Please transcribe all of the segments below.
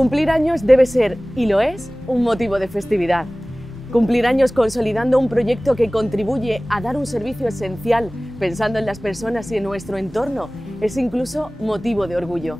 Cumplir años debe ser, y lo es, un motivo de festividad. Cumplir años consolidando un proyecto que contribuye a dar un servicio esencial pensando en las personas y en nuestro entorno es incluso motivo de orgullo.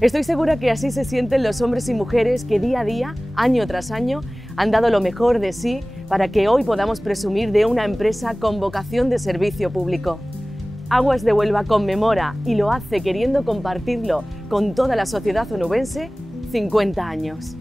Estoy segura que así se sienten los hombres y mujeres que día a día, año tras año, han dado lo mejor de sí para que hoy podamos presumir de una empresa con vocación de servicio público. Aguas de Huelva conmemora y lo hace queriendo compartirlo con toda la sociedad onubense 50 años.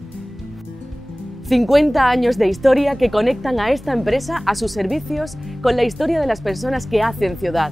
50 años de historia que conectan a esta empresa, a sus servicios, con la historia de las personas que hacen ciudad.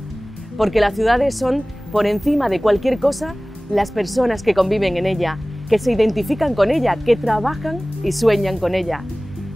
Porque las ciudades son, por encima de cualquier cosa, las personas que conviven en ella, que se identifican con ella, que trabajan y sueñan con ella.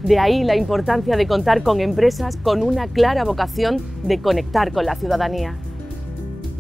De ahí la importancia de contar con empresas con una clara vocación de conectar con la ciudadanía.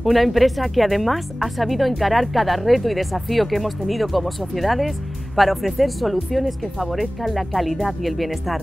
Una empresa que además ha sabido encarar cada reto y desafío que hemos tenido como sociedades para ofrecer soluciones que favorezcan la calidad y el bienestar.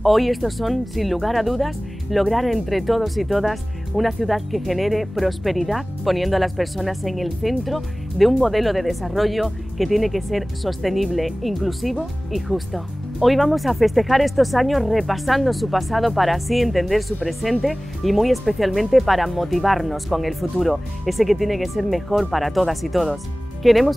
Hoy estos son, sin lugar a dudas, lograr entre todos y todas una ciudad que genere prosperidad poniendo a las personas en el centro de un modelo de desarrollo que tiene que ser sostenible, inclusivo y justo. Hoy vamos a festejar estos años repasando su pasado para así entender su presente y muy especialmente para motivarnos con el futuro, ese que tiene que ser mejor para todas y todos. Queremos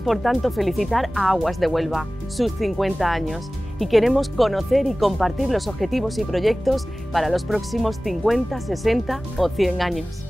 por tanto felicitar a Aguas de Huelva, sus 50 años, y queremos conocer y compartir los objetivos y proyectos para los próximos 50, 60 o 100 años.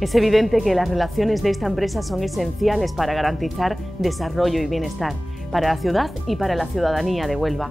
Es evidente que las relaciones de esta empresa son esenciales para garantizar desarrollo y bienestar para la ciudad y para la ciudadanía de Huelva.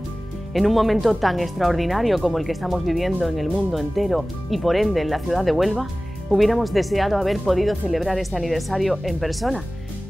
En un momento tan extraordinario como el que estamos viviendo en el mundo entero y por ende en la ciudad de Huelva, hubiéramos deseado haber podido celebrar este aniversario en persona.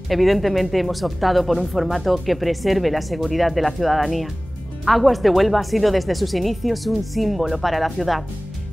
Evidentemente hemos optado por un formato que preserve la seguridad de la ciudadanía. Aguas de Huelva ha sido desde sus inicios un símbolo para la ciudad.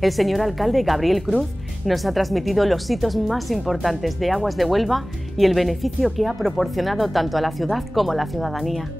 El señor alcalde Gabriel Cruz nos ha transmitido los hitos más importantes de Aguas de Huelva y el beneficio que ha proporcionado tanto a la ciudad como a la ciudadanía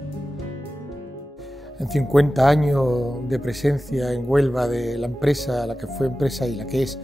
en 50 años de presencia en Huelva de la empresa, la que fue empresa y la que es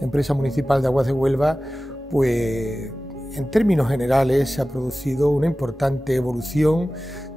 empresa municipal de aguas de Huelva, pues en términos generales se ha producido una importante evolución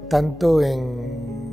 tanto en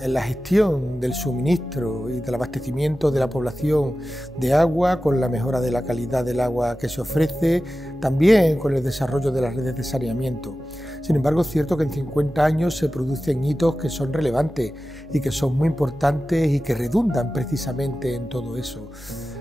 en la gestión del suministro y del abastecimiento de la población de agua, con la mejora de la calidad del agua que se ofrece, también con el desarrollo de las redes de saneamiento. Sin embargo, es cierto que en 50 años se producen hitos que son relevantes y que son muy importantes y que redundan precisamente en todo eso.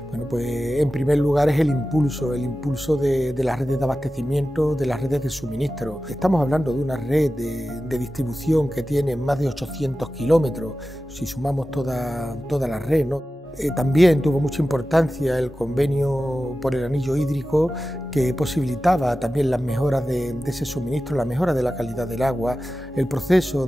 Bueno, pues en primer lugar es el impulso, el impulso de, las redes de abastecimiento, de las redes de suministro. Estamos hablando de una red de, distribución que tiene más de 800 kilómetros, si sumamos toda, toda la red, ¿no? Eh, también tuvo mucha importancia el convenio por el anillo hídrico que posibilitaba también las mejoras de, ese suministro, la mejora de la calidad del agua, el proceso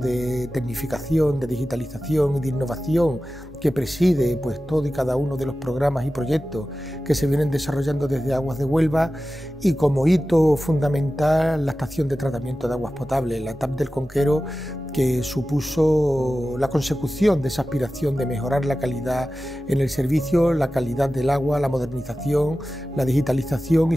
de tecnificación, de digitalización y de innovación que preside pues, todo y cada uno de los programas y proyectos que se vienen desarrollando desde Aguas de Huelva y como hito fundamental la estación de tratamiento de aguas potables, la TAP del Conquero, que supuso la consecución de esa aspiración de mejorar la calidad en el servicio, la calidad del agua, la modernización, la digitalización y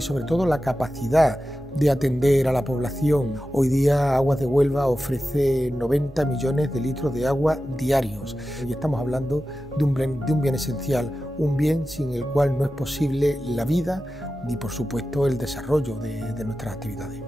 sobre todo la capacidad de atender a la población. Hoy día Aguas de Huelva ofrece 90 millones de litros de agua diarios y estamos hablando de un bien, de un bien esencial, un bien sin el cual no es posible la vida ni por supuesto el desarrollo de, de nuestras actividades.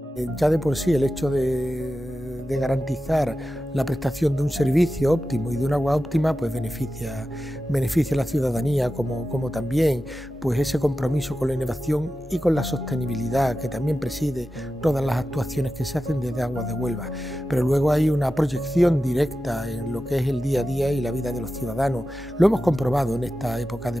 Eh, ya de por sí el hecho de de garantizar la prestación de un servicio óptimo y de un agua óptima, pues beneficia, beneficia a la ciudadanía, como, como también pues ese compromiso con la innovación y con la sostenibilidad que también preside todas las actuaciones que se hacen desde Aguas de Huelva. Pero luego hay una proyección directa en lo que es el día a día y la vida de los ciudadanos. Lo hemos comprobado en esta época de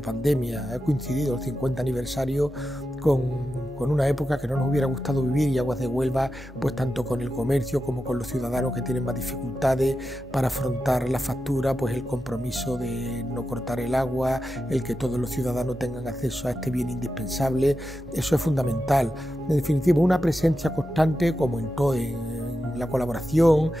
pandemia, ha coincidido el 50 aniversario con, con una época que no nos hubiera gustado vivir y Aguas de Huelva, pues tanto con el comercio como con los ciudadanos que tienen más dificultades para afrontar la factura, pues el compromiso de no cortar el agua, el que todos los ciudadanos tengan acceso a este bien indispensable, eso es fundamental. En definitiva, una presencia constante como en todo, en, la colaboración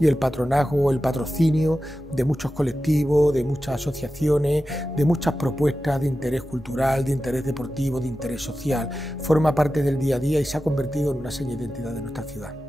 y el patronazgo, el patrocinio de muchos colectivos, de muchas asociaciones, de muchas propuestas de interés cultural, de interés deportivo, de interés social. Forma parte del día a día y se ha convertido en una seña de identidad de nuestra ciudad.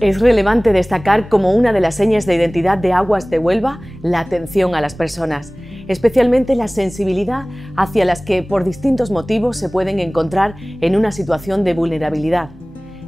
Es relevante destacar como una de las señas de identidad de Aguas de Huelva la atención a las personas, especialmente la sensibilidad hacia las que por distintos motivos se pueden encontrar en una situación de vulnerabilidad.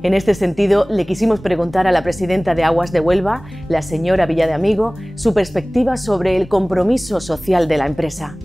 En este sentido, le quisimos preguntar a la presidenta de Aguas de Huelva, la señora Amigo, su perspectiva sobre el compromiso social de la empresa.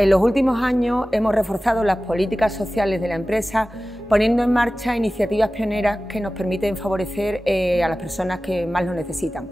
En los últimos años hemos reforzado las políticas sociales de la empresa poniendo en marcha iniciativas pioneras que nos permiten favorecer eh, a las personas que más lo necesitan.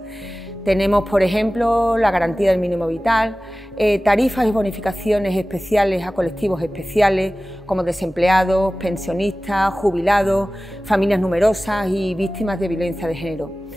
Tenemos, por ejemplo, la garantía del mínimo vital, eh, tarifas y bonificaciones especiales a colectivos especiales como desempleados, pensionistas, jubilados, familias numerosas y víctimas de violencia de género.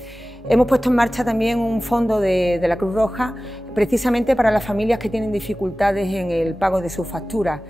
Hemos puesto en marcha también un fondo de, la Cruz Roja precisamente para las familias que tienen dificultades en el pago de sus facturas.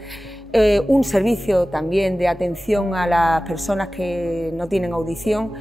Eh, un servicio también de atención a las personas que no tienen audición,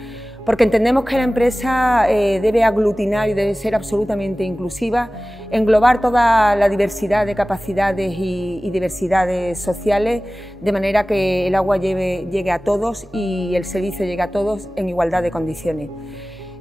porque entendemos que la empresa eh, debe aglutinar y debe ser absolutamente inclusiva, englobar toda la diversidad de capacidades y, y diversidades sociales, de manera que el agua llegue a todos y el servicio llegue a todos en igualdad de condiciones.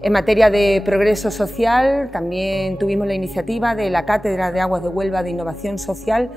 En materia de progreso social, también tuvimos la iniciativa de la Cátedra de Aguas de Huelva de Innovación Social,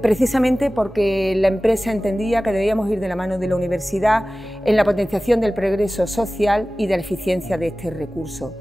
precisamente porque la empresa entendía que debíamos ir de la mano de la universidad en la potenciación del progreso social y de la eficiencia de este recurso.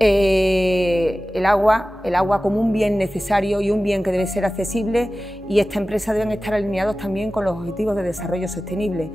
Eh, el agua, el agua como un bien necesario y un bien que debe ser accesible y esta empresa deben estar alineados también con los objetivos de desarrollo sostenible.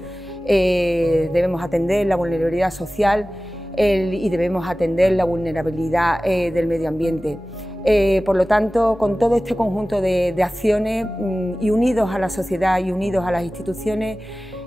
Eh, debemos atender la vulnerabilidad social, y debemos atender la vulnerabilidad eh, del medio ambiente. Eh, por lo tanto, con todo este conjunto de, acciones mm, y unidos a la sociedad y unidos a las instituciones,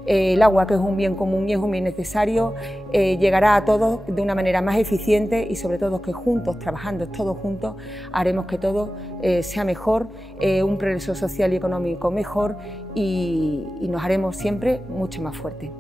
eh, el agua, que es un bien común y es un bien necesario, llegará a todos de una manera más eficiente y sobre todo que juntos, trabajando todos juntos, haremos que todo sea mejor, un progreso social y económico mejor y nos haremos siempre mucho más fuertes.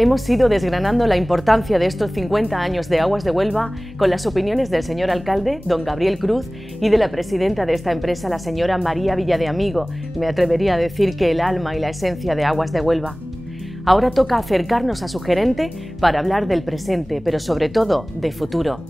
Hemos ido desgranando la importancia de estos 50 años de Aguas de Huelva con las opiniones del señor alcalde, don Gabriel Cruz, y de la presidenta de esta empresa, la señora María Villadeamigo. Me atrevería a decir que el alma y la esencia de Aguas de Huelva. Ahora toca acercarnos a su gerente para hablar del presente, pero sobre todo de futuro.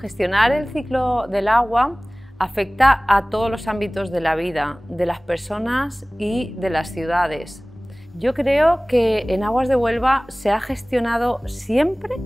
Gestionar el ciclo del agua afecta a todos los ámbitos de la vida, de las personas y de las ciudades. Yo creo que en Aguas de Huelva se ha gestionado siempre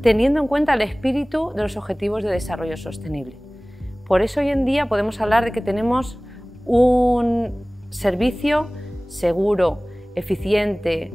teniendo en cuenta el espíritu de los Objetivos de Desarrollo Sostenible. Por eso hoy en día podemos hablar de que tenemos un servicio seguro, eficiente,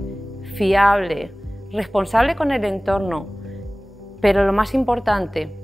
fiable, responsable con el entorno, pero lo más importante,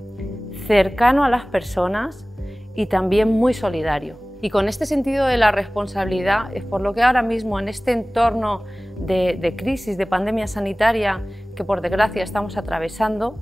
cercano a las personas y también muy solidario. Y con este sentido de la responsabilidad es por lo que ahora mismo en este entorno de, crisis, de pandemia sanitaria que por desgracia estamos atravesando,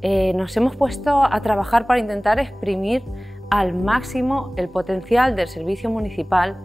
eh, nos hemos puesto a trabajar para intentar exprimir al máximo el potencial del servicio municipal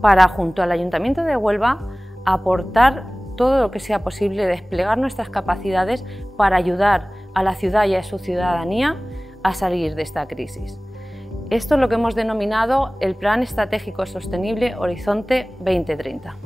para, junto al Ayuntamiento de Huelva, aportar todo lo que sea posible, desplegar nuestras capacidades para ayudar a la ciudad y a su ciudadanía a salir de esta crisis. Esto es lo que hemos denominado el Plan Estratégico Sostenible Horizonte 2030.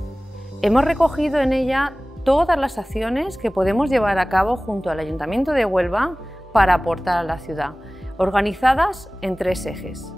Hemos recogido en ella todas las acciones que podemos llevar a cabo junto al Ayuntamiento de Huelva para aportar a la ciudad, organizadas en tres ejes.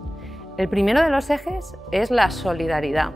El primero de los ejes es la solidaridad.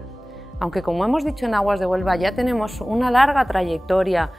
Aunque como hemos dicho en Aguas de Huelva ya tenemos una larga trayectoria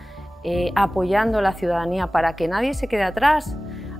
eh, apoyando a la ciudadanía para que nadie se quede atrás,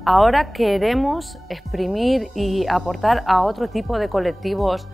Ahora queremos exprimir y aportar a otro tipo de colectivos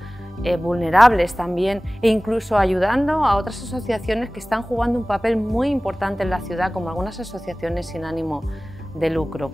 eh, vulnerables también e incluso ayudando a otras asociaciones que están jugando un papel muy importante en la ciudad, como algunas asociaciones sin ánimo de lucro.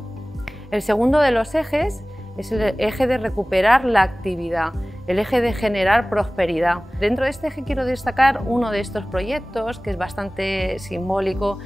El segundo de los ejes es el eje de recuperar la actividad, el eje de generar prosperidad. Dentro de este eje quiero destacar uno de estos proyectos que es bastante simbólico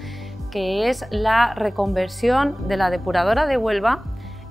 que es la reconversión de la depuradora de Huelva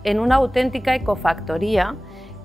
en una auténtica ecofactoría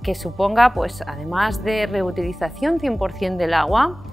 que suponga, pues, además de reutilización 100% del agua,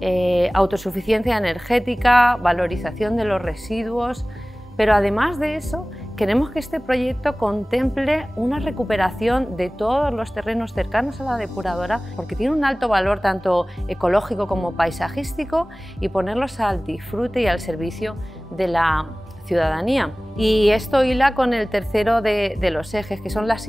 eh, autosuficiencia energética, valorización de los residuos, pero además de eso, queremos que este proyecto contemple una recuperación de todos los terrenos cercanos a la depuradora porque tiene un alto valor tanto ecológico como paisajístico y ponerlos al disfrute y al servicio de la ciudadanía. Y esto hila con el tercero de, los ejes, que son las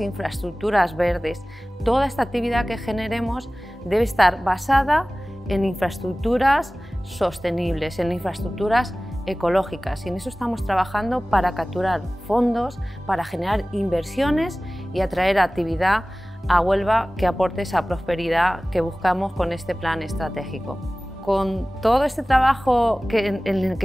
infraestructuras verdes. Toda esta actividad que generemos debe estar basada en infraestructuras sostenibles, en infraestructuras ecológicas y en eso estamos trabajando para capturar fondos, para generar inversiones y atraer actividad a Huelva que aporte esa prosperidad que buscamos con este plan estratégico. Con todo este trabajo en el que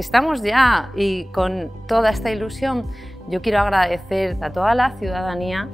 estamos ya y con toda esta ilusión, yo quiero agradecer a toda la ciudadanía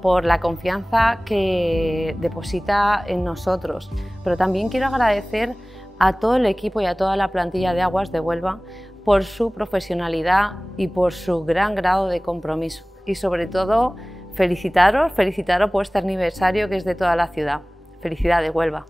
por la confianza que deposita en nosotros, pero también quiero agradecer a todo el equipo y a toda la plantilla de Aguas de Huelva por su profesionalidad y por su gran grado de compromiso. Y sobre todo, felicitaros, felicitaros por este aniversario que es de toda la ciudad. Felicidades, Huelva.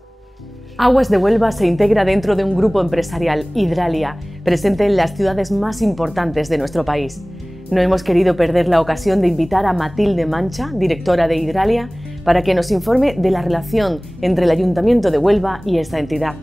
Aguas de Huelva se integra dentro de un grupo empresarial, Hidralia, presente en las ciudades más importantes de nuestro país. No hemos querido perder la ocasión de invitar a Matilde Mancha, directora de Hidralia, para que nos informe de la relación entre el Ayuntamiento de Huelva y esta entidad.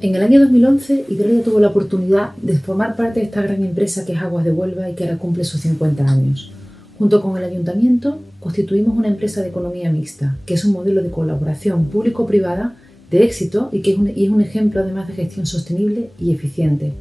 En el año 2011, Hidralia tuvo la oportunidad de formar parte de esta gran empresa que es Aguas de Huelva y que ahora cumple sus 50 años. Junto con el ayuntamiento, constituimos una empresa de economía mixta, que es un modelo de colaboración público-privada de éxito y que es un, ejemplo además de gestión sostenible y eficiente.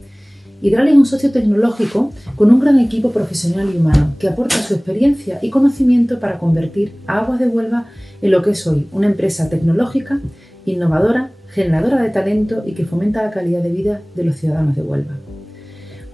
Hidralia es un socio tecnológico con un gran equipo profesional y humano que aporta su experiencia y conocimiento para convertir a Aguas de Huelva en lo que es hoy, una empresa tecnológica, innovadora generadora de talento y que fomenta la calidad de vida de los ciudadanos de Huelva.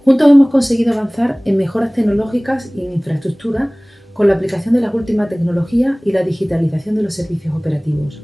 Juntos hemos conseguido avanzar en mejoras tecnológicas y en infraestructura con la aplicación de las últimas tecnologías y la digitalización de los servicios operativos.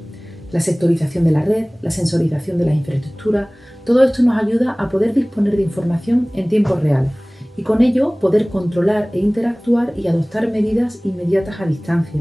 La sectorización de la red, la sensorización de las infraestructuras, todo esto nos ayuda a poder disponer de información en tiempo real y con ello poder controlar e interactuar y adoptar medidas inmediatas a distancia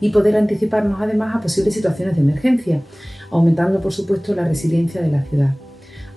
y poder anticiparnos además a posibles situaciones de emergencia, aumentando por supuesto la resiliencia de la ciudad.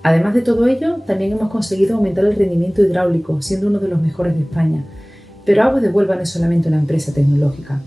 Además de todo ello, también hemos conseguido aumentar el rendimiento hidráulico, siendo uno de los mejores de España. Pero Aguas de Huelva no es solamente una empresa tecnológica.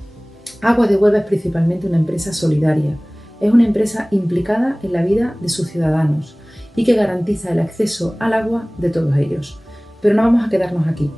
Aguas de Huelva es principalmente una empresa solidaria. Es una empresa implicada en la vida de sus ciudadanos y que garantiza el acceso al agua de todos ellos. Pero no vamos a quedarnos aquí.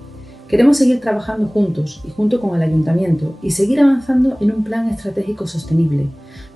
Queremos seguir trabajando juntos y junto con el ayuntamiento y seguir avanzando en un plan estratégico sostenible,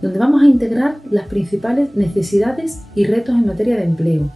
donde vamos a integrar las principales necesidades y retos en materia de empleo,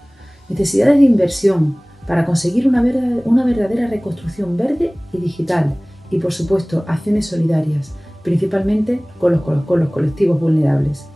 necesidades de inversión para conseguir una, verdadera reconstrucción verde y digital y por supuesto acciones solidarias, principalmente con los, colectivos vulnerables.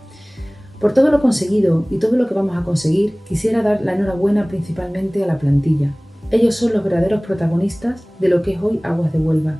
Por todo lo conseguido y todo lo que vamos a conseguir, quisiera dar la enhorabuena principalmente a la plantilla, ellos son los verdaderos protagonistas de lo que es hoy Aguas de Huelva.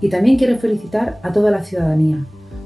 Y también quiero felicitar a toda la ciudadanía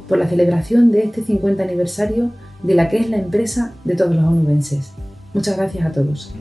por la celebración de este 50 aniversario de la que es la empresa de todos los onubenses. Muchas gracias a todos.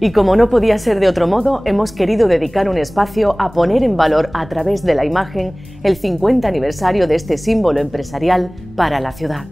Y como no podía ser de otro modo, hemos querido dedicar un espacio a poner en valor a través de la imagen el 50 aniversario de este símbolo empresarial para la ciudad.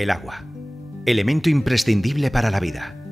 El agua, elemento imprescindible para la vida.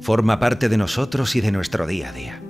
Forma parte de nosotros y de nuestro día a día.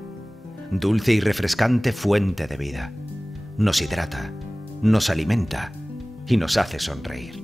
Dulce y refrescante fuente de vida. Nos hidrata, nos alimenta y nos hace sonreír.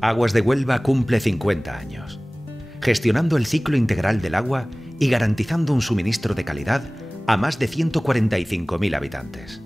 Aguas de Huelva cumple 50 años, gestionando el ciclo integral del agua y garantizando un suministro de calidad a más de 145.000 habitantes.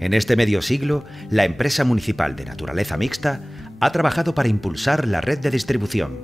En este medio siglo, la empresa municipal de naturaleza mixta ha trabajado para impulsar la red de distribución,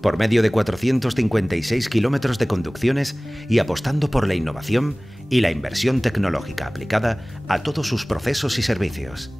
por medio de 456 kilómetros de conducciones y apostando por la innovación y la inversión tecnológica aplicada a todos sus procesos y servicios.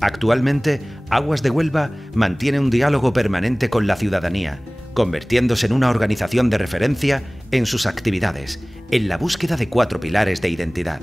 Actualmente, Aguas de Huelva mantiene un diálogo permanente con la ciudadanía convirtiéndose en una organización de referencia en sus actividades, en la búsqueda de cuatro pilares de identidad.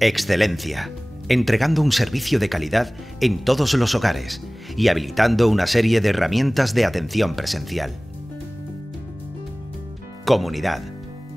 Excelencia, entregando un servicio de calidad en todos los hogares y habilitando una serie de herramientas de atención presencial. comunidad,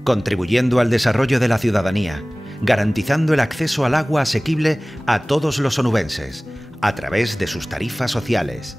contribuyendo al desarrollo de la ciudadanía, garantizando el acceso al agua asequible a todos los onubenses, a través de sus tarifas sociales.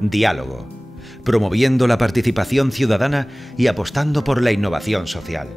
Diálogo, promoviendo la participación ciudadana y apostando por la innovación social.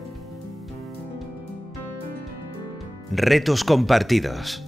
Retos compartidos,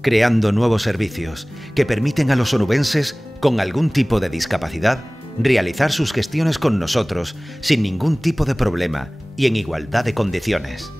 creando nuevos servicios que permiten a los onubenses con algún tipo de discapacidad realizar sus gestiones con nosotros sin ningún tipo de problema y en igualdad de condiciones.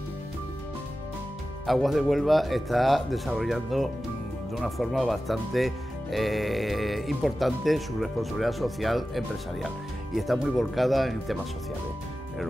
Aguas de Huelva está desarrollando mm, de una forma bastante eh, importante su responsabilidad social empresarial y está muy volcada en temas sociales.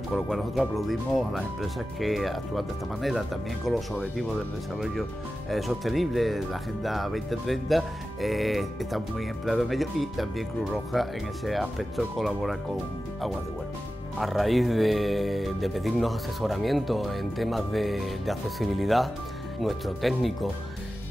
Con lo cual nosotros aplaudimos a las empresas que actúan de esta manera, también con los objetivos del desarrollo eh, sostenible, la Agenda 2030, eh, están muy empleados en ello y también Cruz Roja en ese aspecto colabora con Aguas de Huelva a raíz de, pedirnos asesoramiento en temas de, accesibilidad, nuestro técnico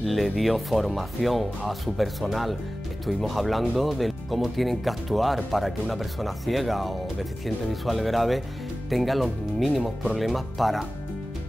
le dio formación a su personal. Estuvimos hablando de cómo tienen que actuar para que una persona ciega o deficiente visual grave tenga los mínimos problemas para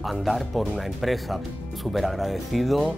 andar por una empresa. Súper agradecido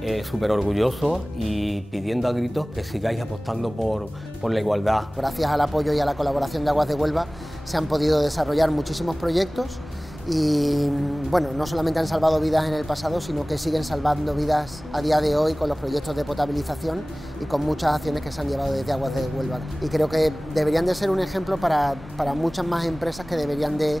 eh, súper orgulloso y pidiendo a gritos que sigáis apostando por, por la igualdad. Gracias al apoyo y a la colaboración de Aguas de Huelva se han podido desarrollar muchísimos proyectos y bueno, no solamente han salvado vidas en el pasado, sino que siguen salvando vidas a día de hoy con los proyectos de potabilización y con muchas acciones que se han llevado desde Aguas de Huelva. Y creo que deberían de ser un ejemplo para, para muchas más empresas que deberían de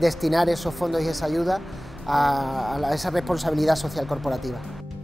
destinar esos fondos y esa ayuda a, esa responsabilidad social corporativa.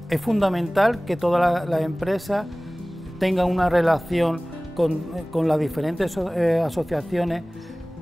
Es fundamental que todas las empresas tengan una relación con, las diferentes eh, asociaciones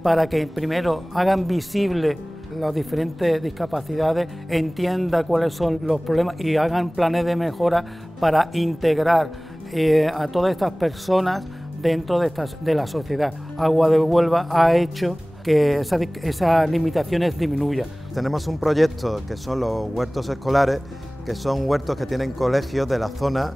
para que primero hagan visible las diferentes discapacidades, entienda cuáles son los problemas y hagan planes de mejora para integrar eh, a todas estas personas dentro de, de la sociedad. Agua de Huelva ha hecho que esas limitaciones disminuyan. Tenemos un proyecto que son los huertos escolares que son huertos que tienen colegios de la zona,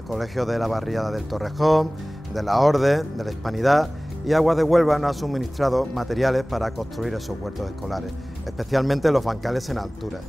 colegios de la barriada del Torrejón, de la Orden, de la Hispanidad y Aguas de Huelva nos ha suministrado materiales para construir esos huertos escolares, especialmente los bancales en altura.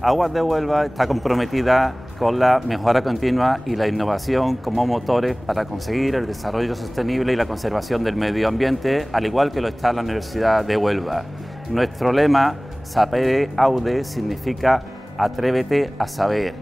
Aguas de Huelva está comprometida con la mejora continua y la innovación como motores para conseguir el desarrollo sostenible y la conservación del medio ambiente, al igual que lo está la Universidad de Huelva. Nuestro lema, Sapere Aude, significa atrévete a saber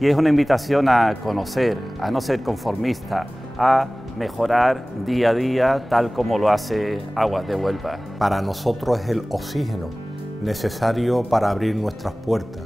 y es una invitación a conocer, a no ser conformista, a mejorar día a día tal como lo hace Aguas de Huelva. Para nosotros es el oxígeno necesario para abrir nuestras puertas,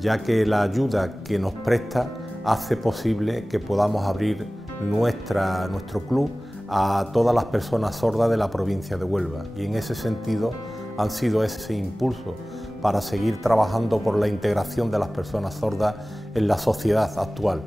ya que la ayuda que nos presta hace posible que podamos abrir nuestra, nuestro club a todas las personas sordas de la provincia de Huelva y en ese sentido han sido ese impulso para seguir trabajando por la integración de las personas sordas en la sociedad actual.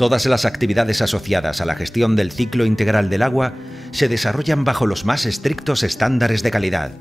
Todas las actividades asociadas a la gestión del ciclo integral del agua se desarrollan bajo los más estrictos estándares de calidad,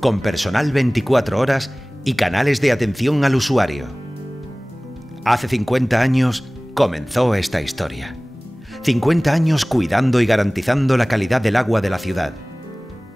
con personal 24 horas y canales de atención al usuario. Hace 50 años comenzó esta historia. 50 años cuidando y garantizando la calidad del agua de la ciudad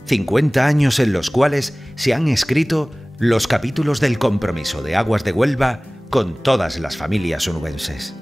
50 años en los cuales se han escrito los capítulos del compromiso de Aguas de Huelva con todas las familias onubenses.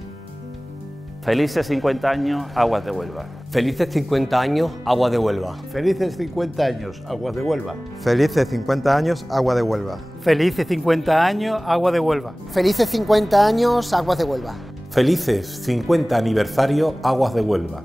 Felices 50 años, Aguas de Huelva. Felices 50 años, Aguas de Huelva. Felices 50 años, Aguas de Huelva. Felices 50 años, Agua de Huelva. Felices 50 años, Agua de Huelva. Felices 50 años, Aguas de Huelva. Felices 50 aniversario, Aguas de Huelva.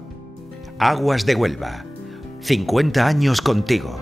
Aguas de Huelva 50 años contigo.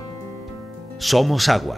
Somos agua.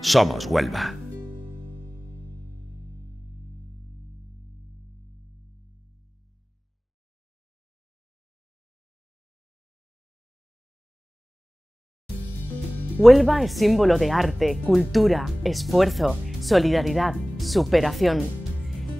Somos Huelva. Huelva es símbolo de arte, cultura, esfuerzo, solidaridad, superación.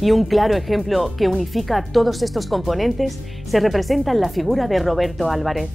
Y un claro ejemplo que unifica todos estos componentes se representa en la figura de Roberto Álvarez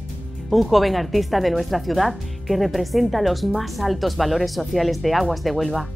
un joven artista de nuestra ciudad que representa los más altos valores sociales de Aguas de Huelva.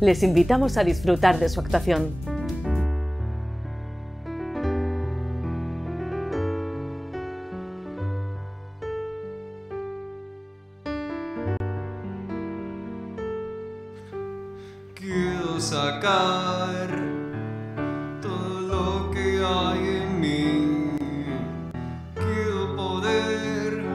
Les invitamos a disfrutar de su actuación.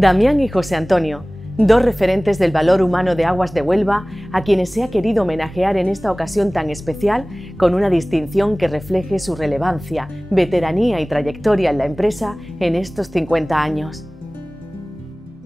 Damián y José Antonio, dos referentes del valor humano de Aguas de Huelva, a quienes se ha querido homenajear en esta ocasión tan especial con una distinción que refleje su relevancia, veteranía y trayectoria en la empresa en estos 50 años.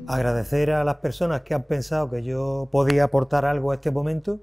Agradecer a las personas que han pensado que yo podía aportar algo a este momento.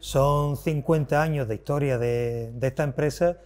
Son 50 años de historia de, esta empresa,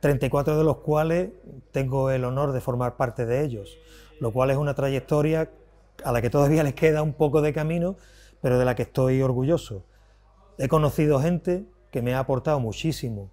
34 de los cuales tengo el honor de formar parte de ellos, lo cual es una trayectoria a la que todavía les queda un poco de camino, pero de la que estoy orgulloso. He conocido gente que me ha aportado muchísimo,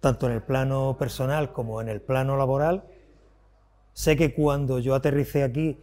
tanto en el plano personal como en el plano laboral. Sé que cuando yo aterricé aquí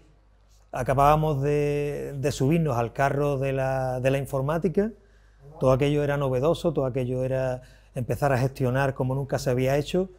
acabábamos de, subirnos al carro de la, de la informática, todo aquello era novedoso, todo aquello era empezar a gestionar como nunca se había hecho.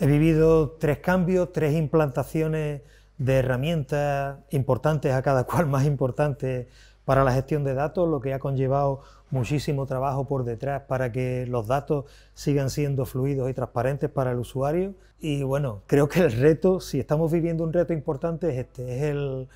He vivido tres cambios, tres implantaciones de herramientas importantes, a cada cual más importante para la gestión de datos, lo que ha conllevado muchísimo trabajo por detrás para que los datos sigan siendo fluidos y transparentes para el usuario. Y bueno, creo que el reto, si estamos viviendo un reto importante, es este, es el,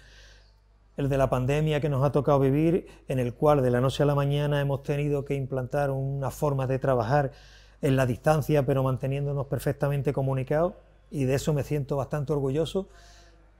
el de la pandemia que nos ha tocado vivir, en el cual de la noche a la mañana hemos tenido que implantar una forma de trabajar en la distancia, pero manteniéndonos perfectamente comunicados, y de eso me siento bastante orgulloso.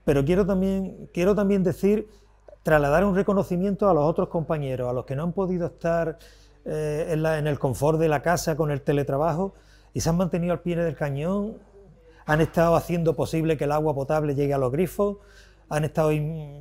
Pero quiero también, quiero también decir, trasladar un reconocimiento a los otros compañeros, a los que no han podido estar eh, en, el confort de la casa con el teletrabajo y se han mantenido al pie del cañón, han estado haciendo posible que el agua potable llegue a los grifos, han estado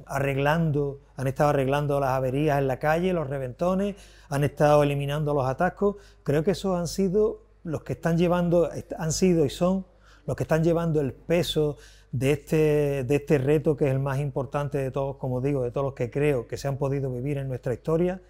arreglando, han estado arreglando las averías en la calle, los reventones, han estado eliminando los atascos. Creo que esos han sido los que están llevando, han sido y son los que están llevando el peso de este, de este reto que es el más importante de todos, como digo, de todos los que creo que se han podido vivir en nuestra historia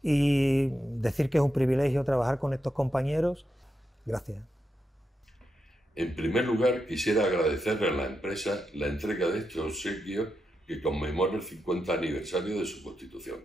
y decir que es un privilegio trabajar con estos compañeros. Gracias. En primer lugar, quisiera agradecerle a la empresa la entrega de este obsequio que conmemora el 50 aniversario de su constitución.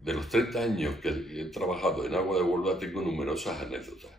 De los 30 años que he trabajado en Agua de Huelva tengo numerosas anécdotas,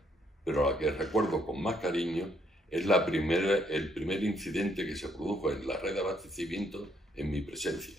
pero la que recuerdo con más cariño es el primer incidente que se produjo en la red de abastecimiento en mi presencia.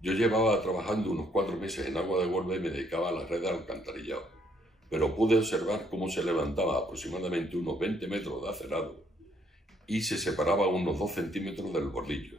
Yo llevaba trabajando unos cuatro meses en Agua de Huelva y me dedicaba a la red de alcantarillado pero pude observar cómo se levantaba aproximadamente unos 20 metros de acerado y se separaba unos 2 centímetros del bordillo,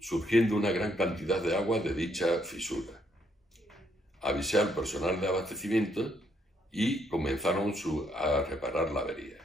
surgiendo una gran cantidad de agua de dicha fisura. Avisé al personal de abastecimiento y comenzaron a reparar la avería.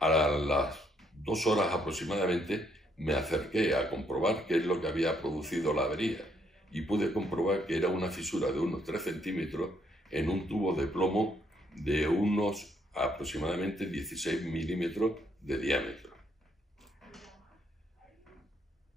A las dos horas aproximadamente me acerqué a comprobar qué es lo que había producido la avería y pude comprobar que era una fisura de unos 3 centímetros en un tubo de plomo de unos aproximadamente 16 milímetros de diámetro.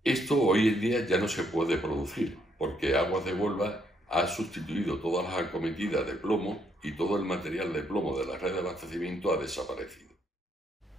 Esto hoy en día ya no se puede producir porque Aguas de Huelva ha sustituido todas las acometidas de plomo y todo el material de plomo de la red de abastecimiento ha desaparecido.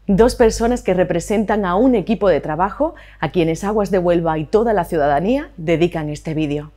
Dos personas que representan a un equipo de trabajo a quienes Aguas de Huelva y toda la ciudadanía dedican este vídeo.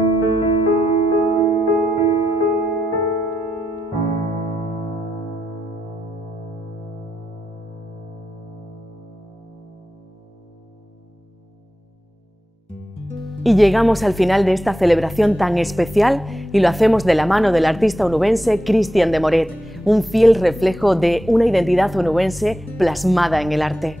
Y llegamos al final de esta celebración tan especial y lo hacemos de la mano del artista onubense Cristian de Moret, un fiel reflejo de una identidad onubense plasmada en el arte.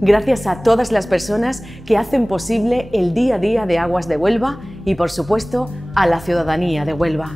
Gracias a todas las personas que hacen posible el día a día de Aguas de Huelva y por supuesto a la ciudadanía de Huelva.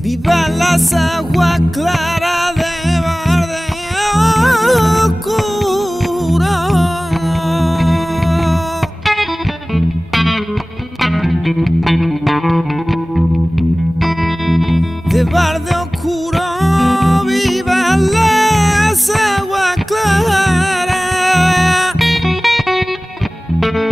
Viva las aguas claras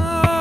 de